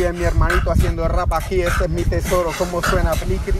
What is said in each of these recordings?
bien mi hermanito haciendo rap aquí, este es mi tesoro, cómo suena,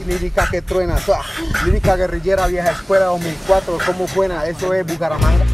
lírica que truena, lírica guerrillera vieja escuela 2004, cómo suena, eso es Bucaramanga.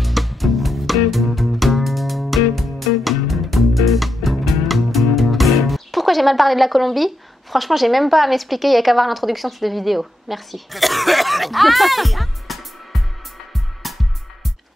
Pourquoi j'ai mal parlé de la Colombie Franchement, j'ai même pas à m'expliquer, il n'y a qu'à voir l'introduction de cette vidéo. Merci.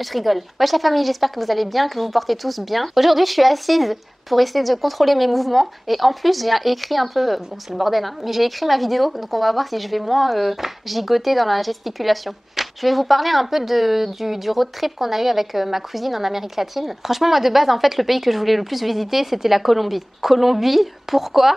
Je rigole. Wesh la famille, j'espère que vous allez bien, que vous vous portez tous bien. Aujourd'hui, je suis assise pour essayer de contrôler mes mouvements. Et en plus, j'ai écrit un peu... Bon, c'est le bordel, hein. Mais j'ai écrit ma vidéo, donc on va voir si je vais moins euh, gigoter dans la gesticulation. Je vais vous parler un peu du, road trip qu'on a eu avec euh, ma cousine en Amérique latine. Franchement, moi, de base, en fait, le pays que je voulais le plus visiter, c'était la Colombie. Colombie, pourquoi?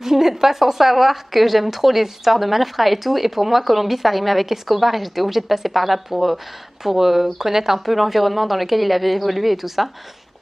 vous n'êtes pas sans savoir que j'aime trop les histoires de malfrats et tout. Et pour moi, Colombie, ça rimait avec Escobar et j'étais obligée de passer par là pour, euh, pour euh, connaître un peu l'environnement dans lequel il avait évolué et tout ça.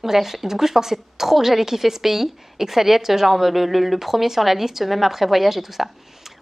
Bref, du coup, je pensais trop que j'allais kiffer ce pays et que ça allait être genre le, premier sur la liste, même après voyage et tout ça.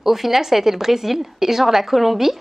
Au final, ça a été le Brésil et genre la Colombie.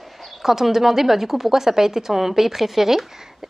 Quand on me demandait bah, du coup pourquoi ça n'a pas été ton pays préféré,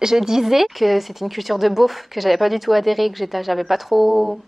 je disais que c'était une culture de beauf, que j'avais pas du tout adhéré, que j'avais pas trop,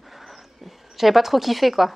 j'avais pas trop kiffé quoi.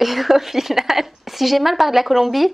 Et au final, si j'ai mal parlé de la Colombie,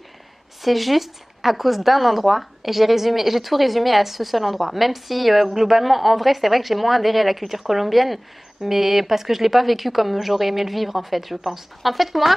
c'est juste à cause d'un endroit et j'ai tout résumé à ce seul endroit. Même si euh, globalement, en vrai, c'est vrai que j'ai moins adhéré à la culture colombienne, mais parce que je l'ai pas vécu comme j'aurais aimé le vivre en fait, je pense. En fait, moi,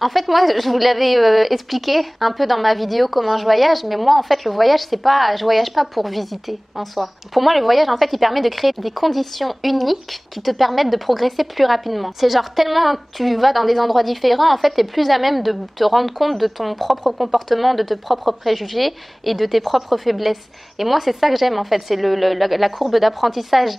en fait, moi, je vous l'avais euh, expliqué un peu dans ma vidéo comment je voyage, mais moi, en fait, le voyage, c'est pas, je voyage pas pour visiter en soi. Pour moi, le voyage, en fait, il permet de créer des conditions uniques qui te permettent de progresser plus rapidement. C'est genre tellement tu vas dans des endroits différents, en fait, t'es plus à même de te rendre compte de ton propre comportement, de tes propres préjugés et de tes propres faiblesses. Et moi, c'est ça que j'aime, en fait, c'est la courbe d'apprentissage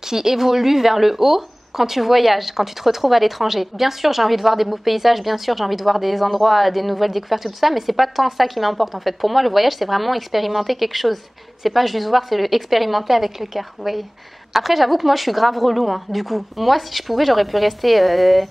qui évolue vers le haut quand tu voyages, quand tu te retrouves à l'étranger. Bien sûr, j'ai envie de voir des beaux paysages, bien sûr, j'ai envie de voir des endroits, des nouvelles découvertes, tout ça, mais c'est pas tant ça qui m'importe en fait. Pour moi, le voyage, c'est vraiment expérimenter quelque chose. C'est pas juste voir, c'est expérimenter avec le cœur, vous voyez. Après, j'avoue que moi, je suis grave relou, hein, du coup. Moi, si je pouvais, j'aurais pu rester. Euh,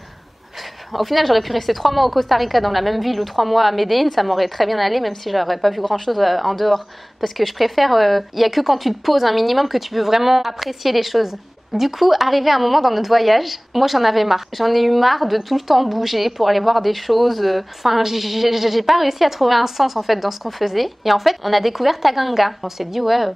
au final, j'aurais pu rester trois mois au Costa Rica dans la même ville ou trois mois à Medellin, ça m'aurait très bien allé, même si j'aurais pas vu grand chose euh, en dehors. Parce que je préfère. Euh, il y a que quand tu te poses un minimum que tu peux vraiment apprécier les choses. Du coup, arrivé un moment dans notre voyage, moi j'en avais marre. J'en ai eu marre de tout le temps bouger pour aller voir des choses. Enfin, j'ai pas réussi à trouver un sens en fait dans ce qu'on faisait. Et en fait, on a découvert Taganga. On s'est dit ouais,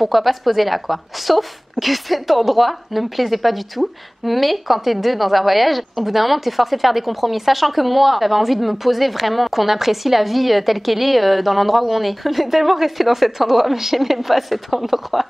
pourquoi pas se poser là quoi. Sauf que cet endroit ne me plaisait pas du tout. Mais quand t'es deux dans un voyage, au bout d'un moment t'es forcé de faire des compromis. Sachant que moi j'avais envie de me poser vraiment, qu'on apprécie la vie euh, telle qu'elle est euh, dans l'endroit où on est. On est tellement resté dans cet endroit, mais j'aimais pas cet endroit.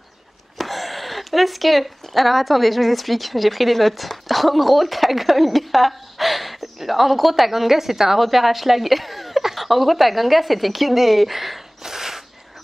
Parce que. Alors attendez, je vous explique, j'ai pris des notes. En gros, Taganga. En gros, Taganga, c'était un repère à schlag. en gros, Taganga, c'était que des.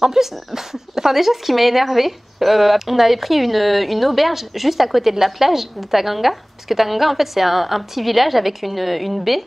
En plus, enfin déjà, ce qui m'a énervé, euh, on avait pris une, auberge juste à côté de la plage de Taganga, parce que Taganga, en fait, c'est un, petit village avec une, une baie,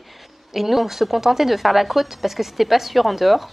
et nous, on se contentait de faire la côte parce que c'était pas sûr en dehors.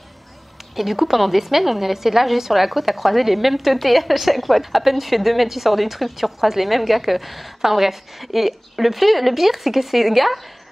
Et du coup, pendant des semaines, on est resté là, juste sur la côte, à croiser les mêmes teutés à chaque fois. À peine tu fais deux mètres, tu sors du truc, tu recroises les mêmes gars que. Enfin bref. Et le, plus, le pire, c'est que ces gars,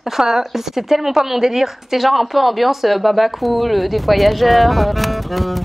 Enfin, c'était tellement pas mon délire. C'était genre un peu ambiance euh, baba cool, euh, des voyageurs. Euh.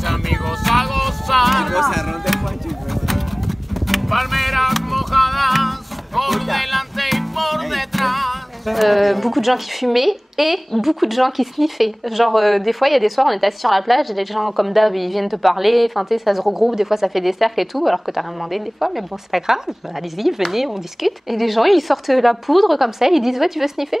Euh, beaucoup de gens qui fumaient et beaucoup de gens qui sniffaient. Genre, euh, des fois, il y a des soirs, on est assis sur la plage et des gens comme d'hab, ils viennent te parler, enfin, ça se regroupe, des fois, ça fait des cercles et tout, alors que t'as rien demandé des fois, mais bon, c'est pas grave, allez-y, venez, on discute. Et des gens, ils sortent la poudre comme ça, ils disent, ouais, tu veux sniffer?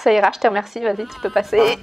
Ça ira, je te remercie, vas-y, tu peux passer.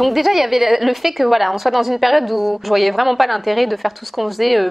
Donc déjà, il y avait le fait que voilà, on soit dans une période où je voyais vraiment pas l'intérêt de faire tout ce qu'on faisait. Euh.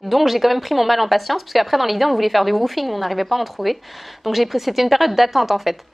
Donc j'ai quand même pris mon mal en patience, parce qu'après dans l'idée on voulait faire du woofing, mais on n'arrivait pas à en trouver. Donc j'ai pris, c'était une période d'attente en fait.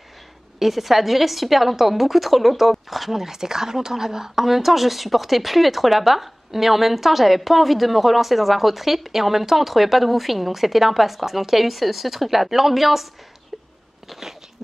Et ça a duré super longtemps, beaucoup trop longtemps. Franchement, on est resté grave longtemps là-bas. En même temps, je supportais plus être là-bas, mais en même temps, j'avais pas envie de me relancer dans un road trip, et en même temps, on trouvait pas de woofing, donc c'était l'impasse quoi. Donc il y a eu ce, truc-là, l'ambiance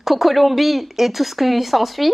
Colombie et tout ce qui s'ensuit,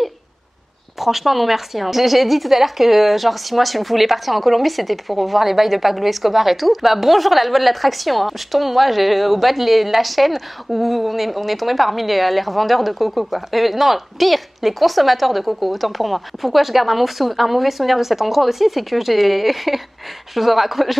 Franchement, non merci. hein. J'ai dit tout à l'heure que, genre, si moi je voulais partir en Colombie, c'était pour voir les bails de Pablo Escobar et tout. Bah, bonjour la loi de l'attraction. hein. Je tombe, moi, au bas de la chaîne où on est, tombé parmi les, revendeurs de coco, quoi. Euh, non, pire, les consommateurs de coco, autant pour moi. Pourquoi je garde un, mauvais souvenir de cet endroit aussi, c'est que j'ai. je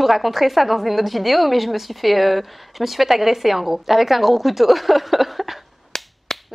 vous raconterai ça dans une autre vidéo, mais je me suis fait, euh, je me suis fait agresser en gros, avec un gros couteau.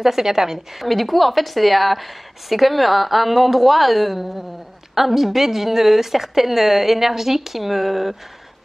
Ça, c'est bien terminé. Mais du coup, en fait, c'est euh, c'est quand même un, endroit euh, imbibé d'une certaine euh, énergie qui me.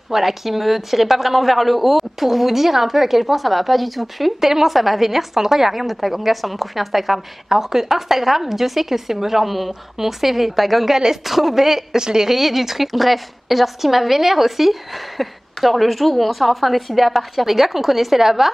Voilà, qui me tirait pas vraiment vers le haut. Pour vous dire un peu à quel point ça m'a pas du tout plu, tellement ça m'a vénère cet endroit, il y a rien de Taganga sur mon profil Instagram. Alors que Instagram, Dieu sait que c'est genre mon, mon CV. Taganga laisse tomber, je l'ai rayé du truc. Bref, genre ce qui m'a vénère aussi, genre le jour où on s'est enfin décidé à partir, les gars qu'on connaissait là-bas,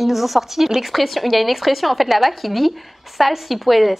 ils nous ont sorti l'expression. Il y a une expression en fait là-bas qui dit sal si puedes.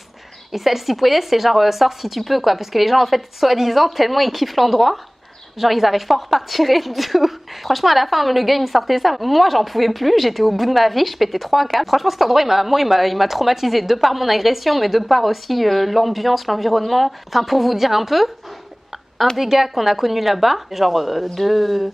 Et sal si puedes, c'est genre euh, sors si tu peux quoi. Parce que les gens en fait, soi-disant, tellement ils kiffent l'endroit. Genre ils arrivent pas à repartir et tout. Franchement à la fin le gars il me sortait ça. Moi j'en pouvais plus, j'étais au bout de ma vie, je pétais trop un câble. Franchement cet endroit m'a, moi il m'a, traumatisé de par mon agression mais de par aussi euh, l'ambiance, l'environnement. Enfin pour vous dire un peu, un des gars qu'on a connu là-bas, genre euh, deux,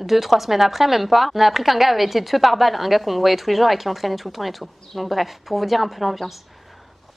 deux, trois semaines après, même pas, on a appris qu'un gars avait été tué par balle, un gars qu'on voyait tous les jours et qui entraînait tout le temps et tout. Donc bref, pour vous dire un peu l'ambiance.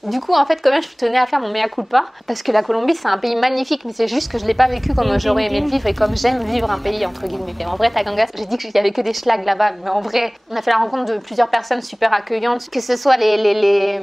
Du coup, en fait, quand même, je tenais à faire mon mea culpa parce que la Colombie, c'est un pays magnifique, mais c'est juste que je l'ai pas vécu comme j'aurais aimé le vivre et comme j'aime vivre un pays entre guillemets. Et en vrai, Taganga, j'ai dit qu'il y avait que des schlags là-bas, mais en vrai, on a fait la rencontre de plusieurs personnes super accueillantes, que ce soit les, les, les,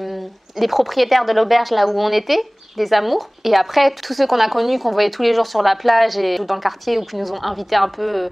les propriétaires de l'auberge là où on était, des amours, et après tous ceux qu'on a connus, qu'on voyait tous les jours sur la plage et dans le quartier ou qui nous ont invités un peu.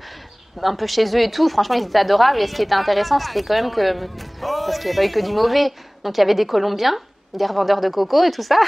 Un peu chez eux et tout, franchement ils étaient adorables et ce qui était intéressant c'était quand même que, parce qu'il n'y a pas eu que du mauvais, donc il y avait des Colombiens, des revendeurs de coco et tout ça.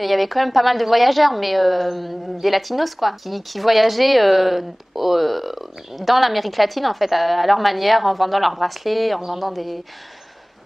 Il y avait quand même pas mal de voyageurs, mais euh, des latinos quoi, qui, voyageaient euh, dans l'Amérique latine en fait, à, leur manière, en vendant leurs bracelets, en vendant des,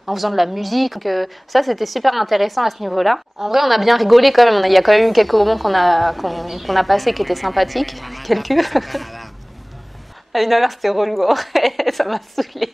en faisant de la musique. Donc, euh, ça, c'était super intéressant à ce niveau-là. En vrai, on a bien rigolé quand même. Il y a quand même eu quelques moments qu'on a, qu'on a passé qui étaient sympathiques. Quelques. Ah, Une heure, c'était relou. ça m'a saoulée.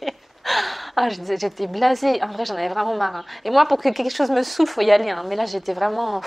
Ah, j'étais blasée. En vrai, j'en avais vraiment marre. hein. Et moi, pour que quelque chose me saoule, faut y aller. hein. Mais là, j'étais vraiment.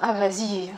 Ah, vas-y.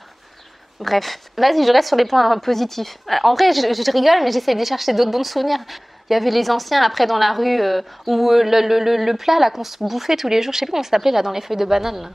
Bref, vas-y, je reste sur les points positifs. Euh, En vrai, je, rigole, mais j'essaie de chercher d'autres bons souvenirs. Il y avait les anciens après dans la rue, euh, ou euh, le, plat là qu'on se bouffait tous les jours, je sais plus comment ça s'appelait là dans les feuilles de banane.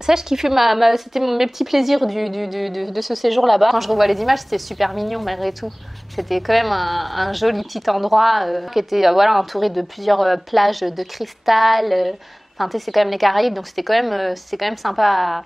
Ça, je kiffais ma, c'était mes petits plaisirs du, de, ce séjour là-bas. Quand je revois les images, c'était super mignon malgré tout. C'était quand même un, joli petit endroit euh, qui était euh, voilà entouré de plusieurs euh, plages de cristal. Enfin, c'est quand même les Caraïbes, donc c'était quand même, quand même sympa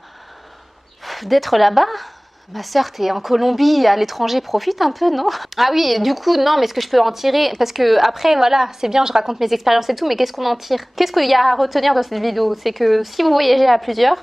d'être là-bas. Ma sœur, t'es en Colombie, à l'étranger, profite un peu, non? Ah oui, du coup, non, mais ce que je peux en tirer, parce que après, voilà, c'est bien, je raconte mes expériences et tout, mais qu'est-ce qu'on en tire? Qu'est-ce qu'il y a à retenir dans cette vidéo? C'est que si vous voyagez à plusieurs,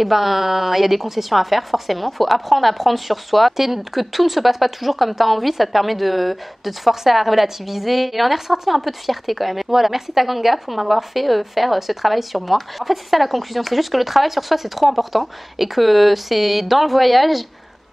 eh ben, il y a des concessions à faire, forcément. faut apprendre à prendre sur soi. Que tout ne se passe pas toujours comme tu as envie, ça te permet de, te forcer à relativiser. Il en est ressorti un peu de fierté quand même. Voilà, merci Taganga pour m'avoir fait euh, faire euh, ce travail sur moi. En fait, c'est ça la conclusion. C'est juste que le travail sur soi, c'est trop important. Et que c'est dans le voyage,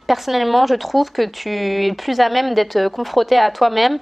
personnellement, je trouve que tu es plus à même d'être confronté à toi-même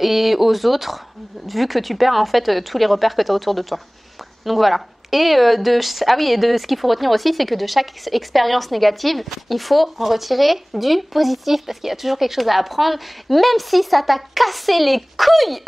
et aux autres, vu que tu perds en fait euh, tous les repères que tu as autour de toi. Donc voilà. Et euh, de ah oui, et de ce qu'il faut retenir aussi, c'est que de chaque ex- expérience négative, il faut en retirer du positif parce qu'il y a toujours quelque chose à apprendre, même si ça t'a cassé les couilles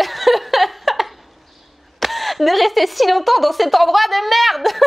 de rester si longtemps dans cet endroit de merde.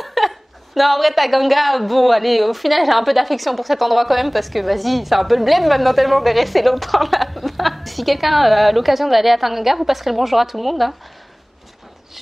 Non, en vrai, Taganga, bon, allez, au final, j'ai un peu d'affection pour cet endroit quand même, parce que, vas-y, c'est un peu le blême maintenant tellement de rester longtemps là-bas. Si quelqu'un a l'occasion d'aller à Taganga, vous passerez le bonjour à tout le monde. hein.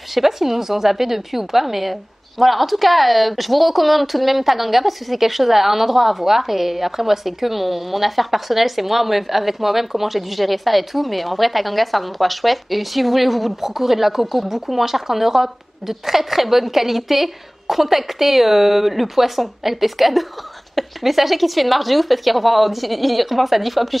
Je sais pas s'ils nous ont zappé depuis ou pas, mais... Voilà, en tout cas, euh, je vous recommande tout de même Taganga parce que c'est quelque chose, à, un endroit à voir. Et après, moi, c'est que mon, affaire personnelle, c'est moi, avec moi-même, comment j'ai dû gérer ça et tout. Mais en vrai, Taganga, c'est un endroit chouette. Et si vous voulez vous procurer de la coco beaucoup moins cher qu'en Europe, de très très bonne qualité, contactez euh, le poisson, El Pescado. Mais sachez qu'il se fait une marge de ouf parce qu'il revend, il revend ça 10 fois plus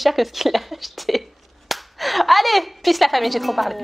cher que ce qu'il a acheté. Allez, puisse la famille, j'ai trop parlé.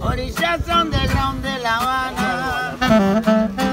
Orillas underground de La Habana.